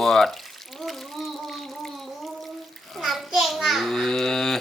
วดบุ้มบุ้มบุ้มบุ้มบุ้มน้ำเจ๋งอะเออ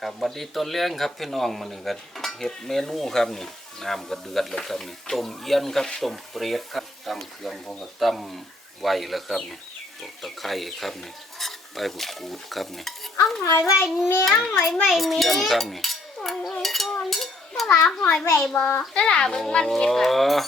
ครับบัดนี้ต้นเลี้ยงครับพี่น้องมันนี่ก็เฮ็ดเมนูครับนี่น้ำก็เดือดแล้วครับนี่ต้มเอี้ยนครับต้มเปรียดครับตำเครื่องผมก็ตำไว้แล้วครับนี่พวกตะไคร้ครับนี่ใบบุกกูดครับนี่เอาหอยใบเมี้ยงหอยใบเมี้เทียยงมครับนี่หอยใบคนถ้าลาหอยใบบ่ก็ด่าเบิ่งมันเฮ็ดโอ้อะ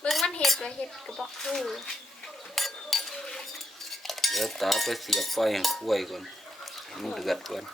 เบิ่งมันเฮ็ดไว้เฮ็ดก็บอกคือ เดี๋ยวตาไปเสียบไฟให้คุ้ยก่อนมันเดือดก่อน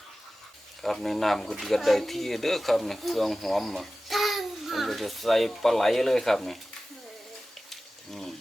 ครับในน้ำก็เดือดได้ที่เด้อครับนี่เครื่องหอมอะผมก็จะใส่ปลาไหลเลยครับเนี่ยอืม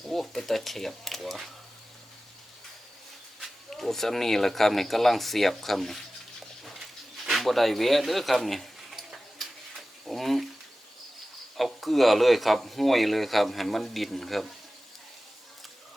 โอ้เป็นตาเฉียบหัวโอ้ซ้ำนี่แหละครับเนี่ยกำลังเสียบครับเนี่ยผมบ่ได้เวะเด้อครับเนี่ยผมเอาเกลือเลยครับห้วยเลยครับให้มันดินครับ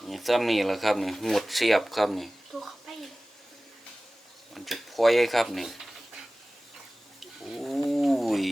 นี่ซ้ำนี่แหละครับนี่หดเสียบครับนี่ตัวเข้าไป มันจะพอยครับนี่อุ้ย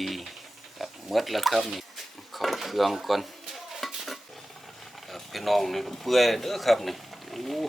ครับมดแล้วครับนี่เข้าเครื่องก่อนครับพี่น้องนี่เปื่อยเด้อครับนี่อู้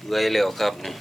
เปื่อยแล้วครับนี่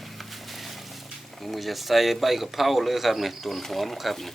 มก็จะใส่ใบกะเพราเลยครับนี่ต้นหอมครับนี่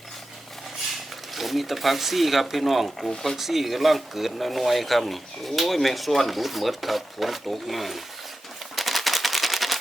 ผมมีแตะพักซี่ครับพี่น้องปลูกพักซี่กำลังเกิดน้อยๆครับนี่โอ้ยแมงส่วนดูดหมดครับฝนตกมาก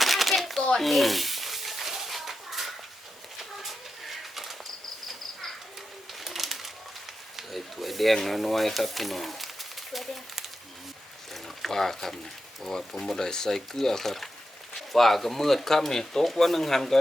มันเป็นก้อนอืเอมงใส่ถั่วแดงน้อยๆครับพี่น้องตัวเดียวใส่น้ำปลาครับนี่เพราะว่าผมบ่ได้ใส่เกลือครับฟ้าก็มืดครับนี่ตกวันหนึ่งหันก็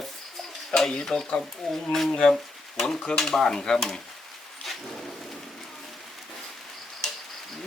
ไต่ตกครับอุ้งหนึงครับฝนเครื่องบ้านครับนี่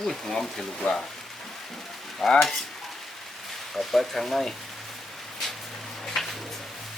อุ้ยหอมเทลูกว่าไปเข้าไปข้างใน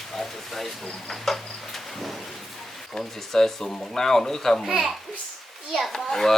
ปลาจะใส่สุ่มผมสิใส่สุ่มบักนาวเด้วยครับมื้อแม่นี้เหยียบบ่เพราะว่า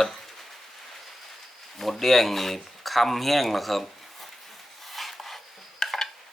หมดแดงนี่คำแห้งแล้วครับ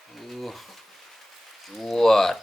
อู้จวด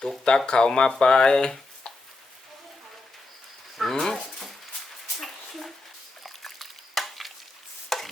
ตุกตักเขามาไปอืม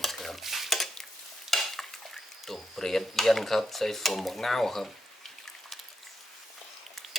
นี่ครับตุกเปรียดเอียนครับ ใส่สมบักนาครับ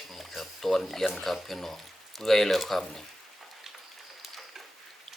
นี่ครับต้นเอียนครับพี่น้องเปื่อยแล้วครับนี่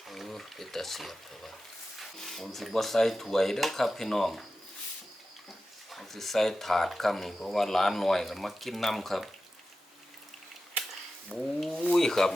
เออเป็นตาเสียบเลยว่าผมสิบ่ใส่ถ้วยเด้อครับพี่น้องผมสิใส่ถาดครับนี่เพราะว่าร้านหน้อยก็มากินน้ำครับบุ้ยครับ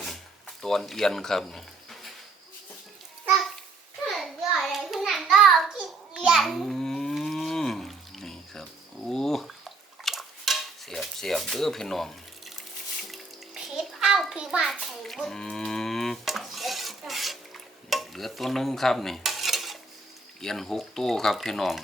ต้นเอียนครับนี่ ตักขึ้นย่อยเลยขึ้นนั่นดอกขี้เกียจ อืมนี่ครับอู้เสียบเสียบเด้อพี่น้องพิษเอาพิษมาใส่บุ้อืมมเหลือตัวหนึงครับนี่เอียนหกตัวครับพี่น้อง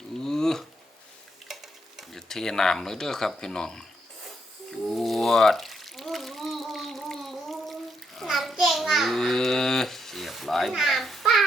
อือจะเทน้ำเลยเด้อครับพี่น้องจวดบุ้มบุ้มบุ้มบุ้มบุ้มน้ำเจ๋งเออะอเสียบหลายน้ำป่า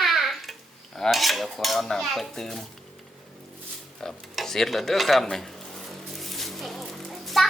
อะเดี๋ยวขอเอาน้ำไปเติมครับเสร็จแล้วเด้อครับนี่ตั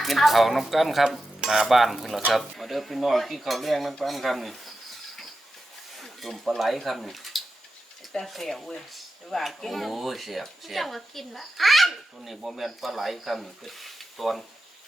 กกินเอาข้าวน้ำกันครับหน้าบ้านพุ่นละครับมาเด้อพี่น้องกินข้าวแรงน้ำกันครับนี่ตุ่มปลาไหลครับนี่แต่เสียวเว้ยแต่ว่ากินโอ้ยเสียบเสียเจ้าบก็กินละตัวนี้บ่แม่นปลาไหลครับนี่คือตอน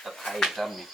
ตะไคร้ครับนี่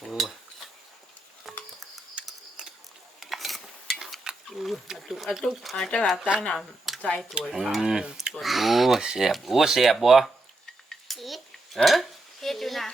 โอ้ยอู้อาตุกอาตุกอาจจะหลับตาหนำใจสวยมากเออสวยโอ้ยเสียบโอ้ยเสียบบ่พิษ ฮะเฮ็ดอยู่นะ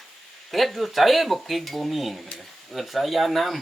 เพชรอยู่ไสบ่พริกบ่มีนี่แหละเอิ้นสายยาน้ำ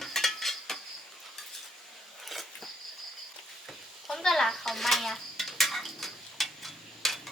คนก็ละเขาไม่อะ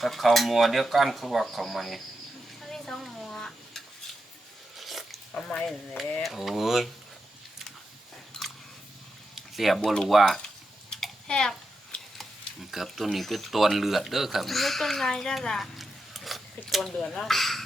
ถ้าข้าวมัวเดียวกันคือว่าข้าวใหม่มันมีสองหัวทำไมแหละโอ้ยเสียบบ่รู้ว่าแทบครับตัวนี้เป็นตอนเลือดเด้อครับมันก็ต้นไม้ได้ละพี่ต้นเดือนนะเอา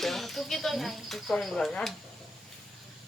เป็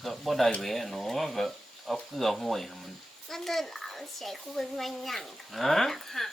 ก็บ่ได้เหวะเนาะก็เอาเกลือห้อยมันมันเดินเอาใส่กูเป็มันหนังฮะหัก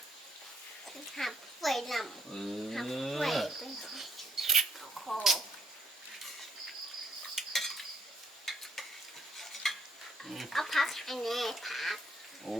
หักป่วยลำเอหักป่วยเป็นคอเอาพักไอ้แน่พักโอ้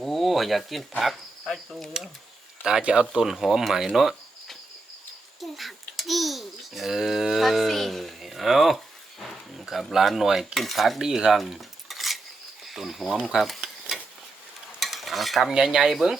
อยากกินผัก ไอ้ตูตาจะเอาต้นหอมใหม่เนาะกินผัก ดีเออเอาครับร้านหน่อยกินผักดีครับต้นหอมครับเอากำใหญ่ๆเบิ้ง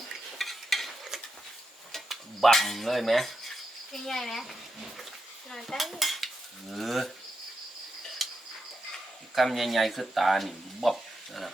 บังเลยไหมใหญ่ไหมหน่อยได้เออกำใหญ่ๆคือตานี่บอบนะ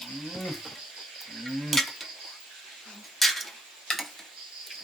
อืมอืม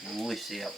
อุ้ยเสียบ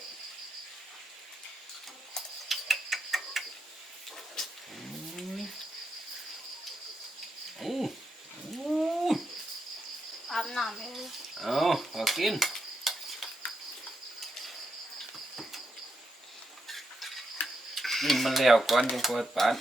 อืมอู้อู้ อาบน้ำให้ เอาพอกิน กินมันแล้วก่อนจังค่อยปาน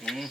อืม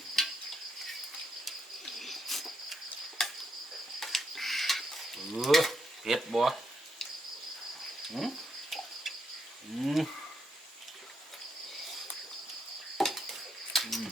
เออเผ็ดบ่อืมอืมอืม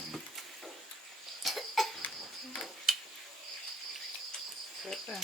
เผ็ดอะ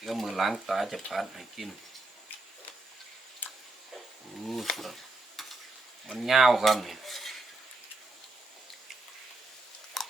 เดี๋ยวมือล้างตาจะพัดให้กินอู้ครับ มันยาวครับนี่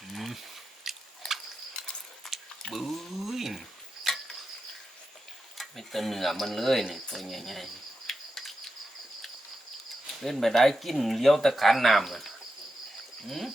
อืมบุ้ยไม่แตะเหนือมันเลยนี่ตัวใหญ่ๆเล่นไปได้กินเลี้ยวตะขานน้ำอะอืม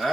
อะ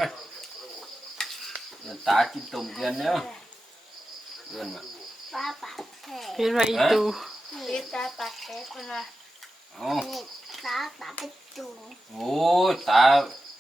เดินตากินตุ่มเกินเนาะเกินมา ป้าปากแผลเผ็ดว่าอีตูลิตาปัดแค่คนละเอ๋อนี่ตาตาเป็นตุ่มโอ้ยตา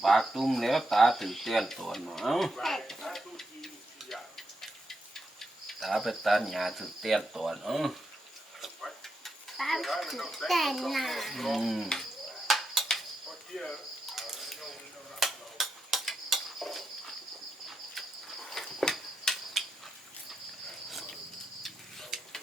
ปากตุ่มแล้วตาถึงเตือนตัวเนาะเอ้าแต่ตาไปตัดหญ้าถึงเตือนตัวเนาะตาถึงแต่หนาอืม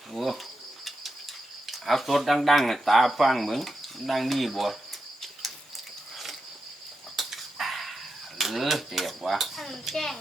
โอ้ เอาสดดังๆให้ตาฟังมึงดังนี่บ่เออเจ็บวะท่านแจ้ง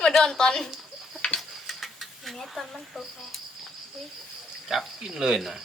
มาโดนตอนอย่างเงี้ยตอนมันตกไงอุ๊ยจับกินเลยนะ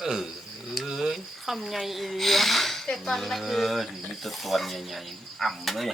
เออเอ้ยคำใหญ่อีเลียแต่ตอนมันเอคืออนี่มีตัวตอนใหญ่ๆอ่ำเลย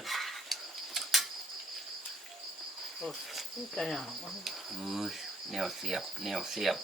โอ้ยกระหน่ำเออแนวเสียบ แนวเสียบ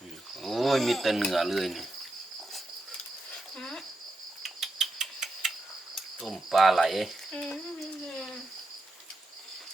อืมโอ้ยมีแต่เนื้อเลยนี่อืมต้มปลาไหลอืม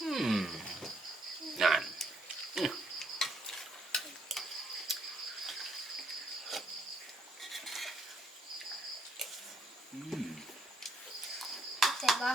อืมนั่นอืมอืม เสร็จ ปะ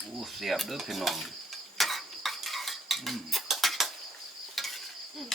โอ้เสียบเด้อพี่น้องอืมอืม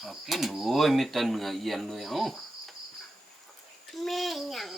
เอากินโอ้ยมีแต่เนื้อเอียนเลยเอ้าแม่หยัง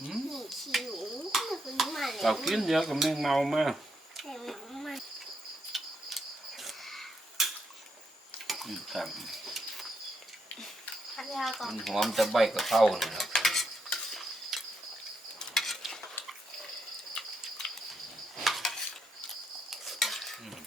อืมนี่ชิวไม่เคยมาเลยเอากินเดี๋ยวก็ไม่เมามาแต่มา อืม ครับพันยาก่อมันนหอมจะใบกระเพรานี่ครับอืม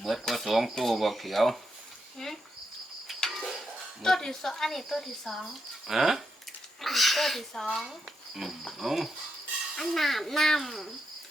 เมื่อก็สองตัวบ่เขียวหืมตัวที่สองอันนี้ตัวที่สองฮะอันนี้ตัวที่สองอืมเอาอันน้ำน้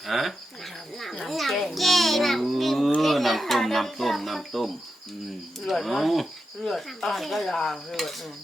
ฮะำน้ำน้ำน้ำแกงแก้น้ำกินเออน้ำต้มน้ำต้มน้ำต้มอืมเลือดเอานะเลือดอ่อนก็ยาเลือดอืม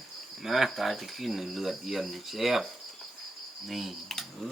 มาตาจะกินนี่เลือดเย็นนี่แซ่บนี่เอ้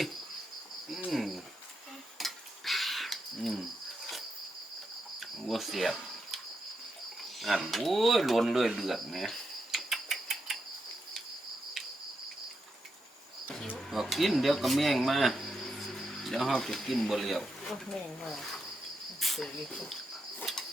ยอืมอืมวัวเสียบอันโอ้ยล้นเลยเลือดแหมหิวบอกกินเดี๋ยวก็แม่งมาเดี๋ยวเฮาจะกินบ่เลี้ยวโอ้แม่งว่าซื้ออีก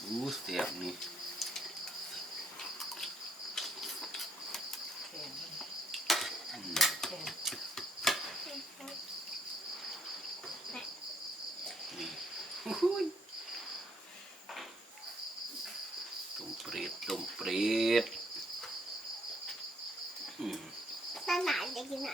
อู้เสียบนี่ แข็ง อืม แข็ง อุ้ยต้มเปรตต้มเปรตอืม สนานจะกินไหน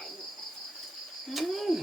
อืม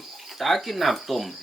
ตา กินน้ำต้มเ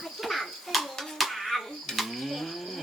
ขาที่หนามตัวนี้นานอืม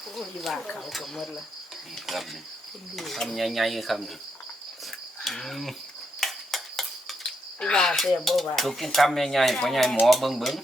โอ้ยว่าเขาก็หมดละนี่ครับนี่กินดีคำใหญ่ๆคำนี่อืมที่ว่าเสียบ่ว่าถูกกินคำใหญ่ๆพ่อใหญ่หมอเบิ่งเบิ่ง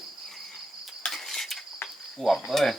อวบเอ้ย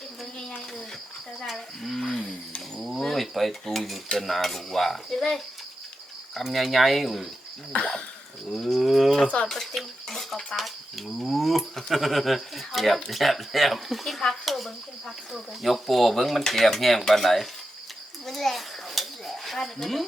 กินเบิ่งง่ายๆเออจะได้เลยอืมโอ้ยไปตูอยู่แตนาลูกว่า สิเลย คำใหญ่ๆเอ้ยอวบเออ สอนปฏิมบกปากอู้แซ่บแซ่บแซ่บกินพักสู้เบิ่งกินพักสู้เบิ่งยกโปเบิ่งมันแคบแห้งปานไหนบุญแล้วเขาบุญแล้วบ้านอืนี้ม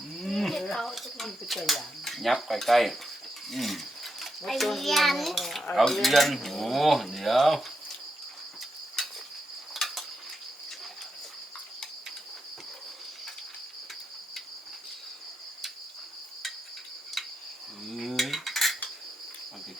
อืมเฮ็ดเขาจักหน่มัอนยเป็นตัวอย่างยับใกล้ๆอืมเอาเรียนเอาเอียนโอ้เดี๋ยว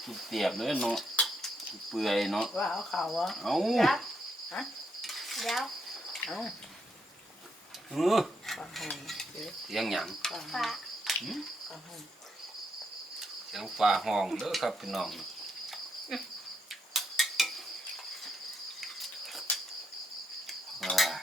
มันก็คือเตียบเลยเนาะเปื่อยเนาะว่าเอาเขาวะเอาครับฮะเดี๋ยวเอาเออฟังให้เดี๋ยวเสียงหยังฟังฝาให้หืมฟังให้เสียงฟ้าห้องเด้อครับพี่น้องว้าย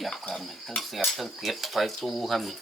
อยากครับนี่ทั้งเสียบทั้งเผ็ดไฟตู้ครับนี่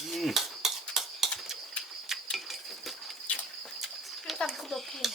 อืม ไม่ต้องคือบ่กิน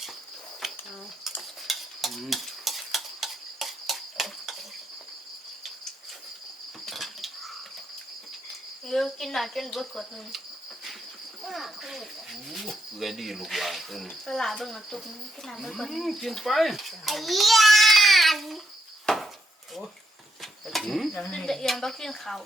เอา อืม เดี๋ยวกินหน่อยจนบ่กดหนึงเมื่อคืนโอ้เกลือดีลูกว่าตัวนี้เวลาเบิ่งน้ำตุกมันกินน้ำบ่กดอืมกินไปไอ้เยี่ยนโอ้ยหืมยังกินี่นแต่เอียนบ่กินข้าว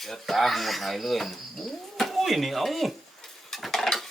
เดี๋ยวตาหูดหายเลยนี่โอ้ยนี่เอา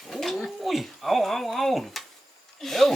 โอ้ยเอาเอาเอาเร็ว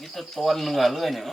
นี่ตะตอนเนื้อเลยเนี่ย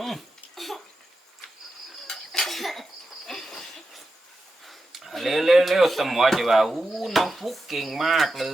เอาเร็วเร็วเร็วสมอจะว่าอู้น้องฟุกเก่งมากเล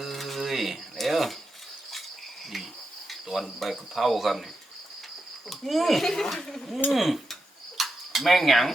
ยเร็วนี่ตอนใบกะเพราครับนี่อืมอืมแม่งหยัง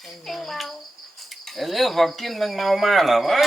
เพียงเมาเร็วพอกินแมงเมามาเหรอวะ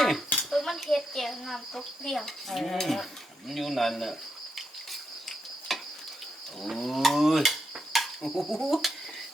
เบิ่งมันเฮ็ดแก้วน้ำตกเดียวเออืมอมันอยู่นั่นน่ะโอ้ยโอ้โห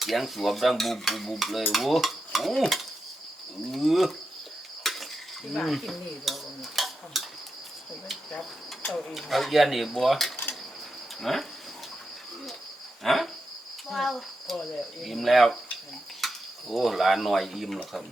เสียงสวมดังบุบบุบบุบเลยโว้โอ้เออ ที่ว่ากินนี่เราเนี่ยผมไปจับเจ้าเองเอาเย็นอีกบัวฮะฮะว้าวพอแล้วเองอิ่มแล้ว โอ้หลานหน่อยอิ่มแล้วครับ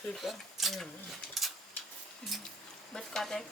คือก็อืมเบิดก่อนเลย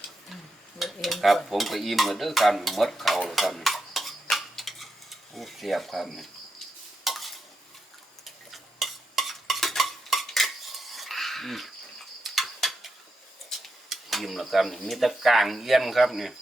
มันเองครับ ผมก็อิ่มแล้วเด้อครับหมดเข่าแล้วครับโอ้เสียบครับนี่อื มอิ่มแล้วครับนี่มีแตะกลางเอี้ยนครับเนี่ย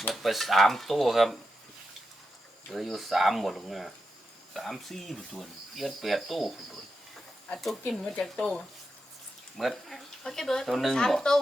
หมดไปสามตู้ครับเหลืออยู่สามหมดลงนะสามสี่ผู้ตัวนี่เอี้ยนแปดตู้ผู้ตัวนี่อะตุกกินมาจากโตหมดโอเคเบิดตัวหนึ่งสามบ่ตู้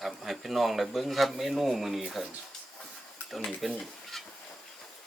ครับให้พี่น้องได้เบิ้งครับ เมนูมื้อนี้ครับ ตัวนี้เป็น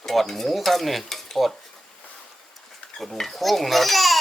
ทอดหมูครับนี่ทอดกระดูกโค้งครับแล้ว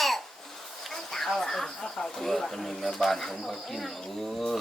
เอาเองเอาเขาเอที่อว่าตัวนี้แม่บ้านผมก็กินเออ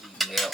อิ่มแล้ว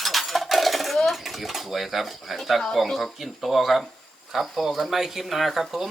เอาเองเออเก็บสวยครับให้ตากล้องเขากินต่อครับ ครับพอกันไม่คลิปหน้าครับผม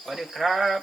สวัสดีครับ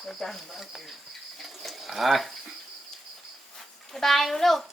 ไปจ้างเอา อ่า บ๊ายบายเร็วๆ